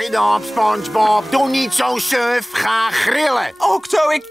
schieten op, SpongeBob. Doe niet zo suf. Ga grillen. Octo, ik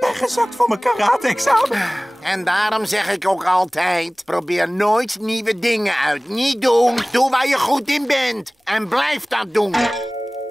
ben gezakt voor mijn karate-examen. En daarom zeg ik ook altijd, probeer nooit nieuwe dingen uit. Niet doen. Doe waar je goed in bent. En blijf dat doen.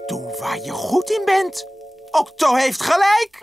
Doe waar je goed in bent. Octo heeft gelijk.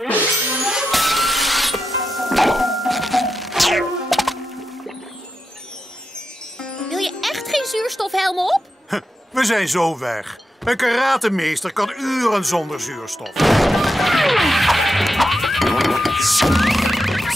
Wil je echt geen zuurstofhelm op? We zijn zo weg. Een karatemeester kan uren zonder zuurstof.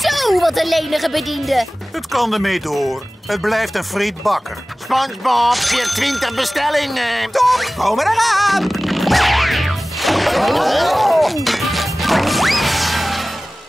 Zo, wat een lenige bediende. Het kan ermee door. Het blijft een frietbakker. SpongeBob, weer 20 bestellingen. Top, komen eraan.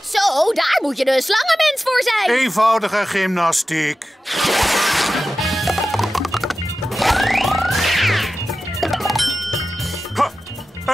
Zo, daar moet je de slangenmens voor zijn. Eenvoudige gymnastiek.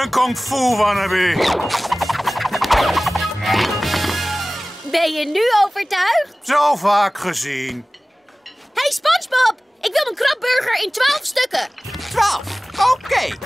Een kung fu wannabe. Ben je nu overtuigd? Zo vaak gezien. Hey SpongeBob, ik wil een krabburger in 12 stukken. 12. Oké.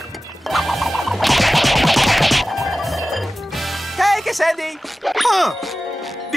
Kijk eens, Andy. Huh,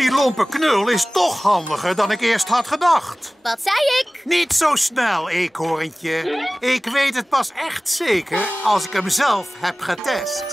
die lompe knul is toch handiger dan ik eerst had gedacht. Wat zei ik? Niet zo snel, eekhoorntje. Ik weet het pas echt zeker als ik hem zelf heb getest.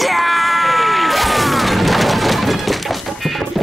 Ja!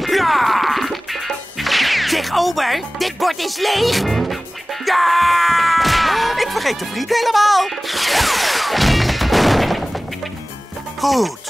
Ja! Zeg, Ober, dit bord is leeg. Ja! Ik vergeet de friet helemaal. Goed,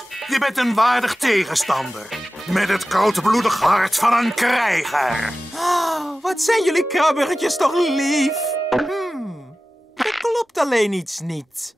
bent een waardig tegenstander. Met het koudbloedig hart van een krijger. Oh, wat zijn jullie krabbertjes toch lief. Hmm, er klopt alleen iets niet.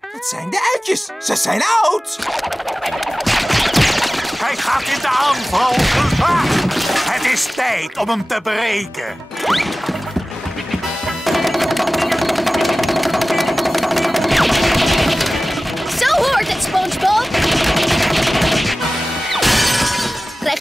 Het zijn de uitjes. Ze zijn oud. Hij gaat in de aanval. Ah! Het is tijd om hem te breken.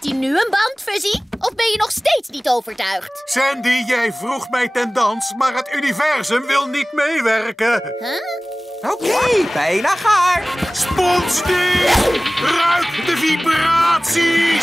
Krijgt hij nu een band, Fuzzy? Of ben je nog steeds niet overtuigd? Sandy, jij vroeg mij ten dans, maar het universum wil niet meewerken. Huh? Oké, bijna gaar. Sponsdief! Ruik de vibraties!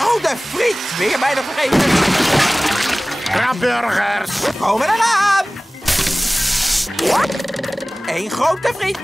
Oh, de friet. Weer bijna vergeten. Krabburgers. Komen eraan. Eén grote friet.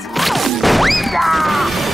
En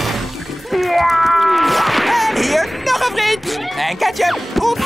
En ketchup. Oeps.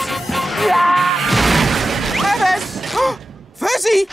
En eens. Oh, Fuzzy.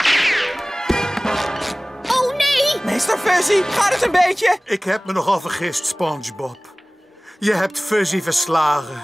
Oh nee! Meester Fuzzy, gaat het een beetje? Ik heb me nogal vergist, SpongeBob. Je hebt Fuzzy verslagen.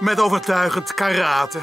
Met overtuigend karate.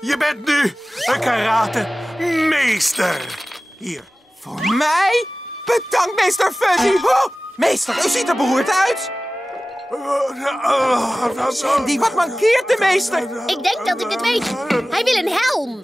Je bent nu een karate-meester. Hier. Voor mij? Bedankt, meester Fuzzy. Oh, meester, u ziet er beroerd uit. Die, wat mankeert de meester? Ik denk dat ik het weet. Hij wil een helm.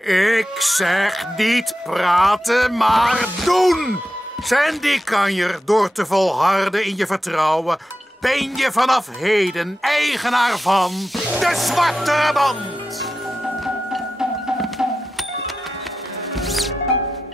Ik zeg niet praten, maar doen. Sandy Kanjer, door te volharden in je vertrouwen... ben je vanaf heden eigenaar van de Zwarte Band.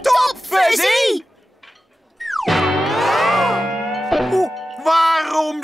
Top,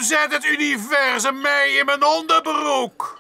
Zet het universum mij in mijn onderbroek?